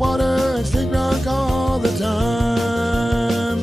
water and sleep drunk all the time.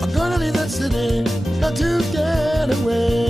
I'm gonna leave that city, got to get away.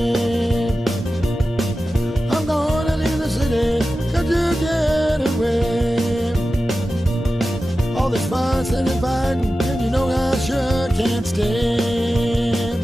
This fussing and fighting, and you know I sure can't stay.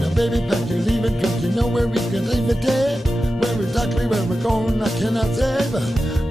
Now, baby, pack your leaving, cause you know where we can leave it day. Where exactly where we're going, I cannot say, but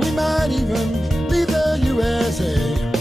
we might even leave the USA.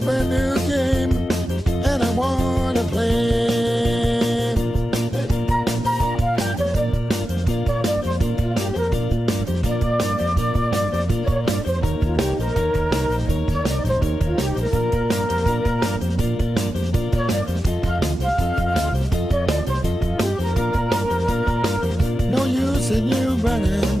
see you running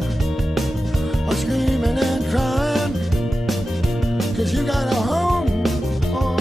or screaming and crying. Cause you got a home oh,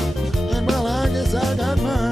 and well I guess I got mine.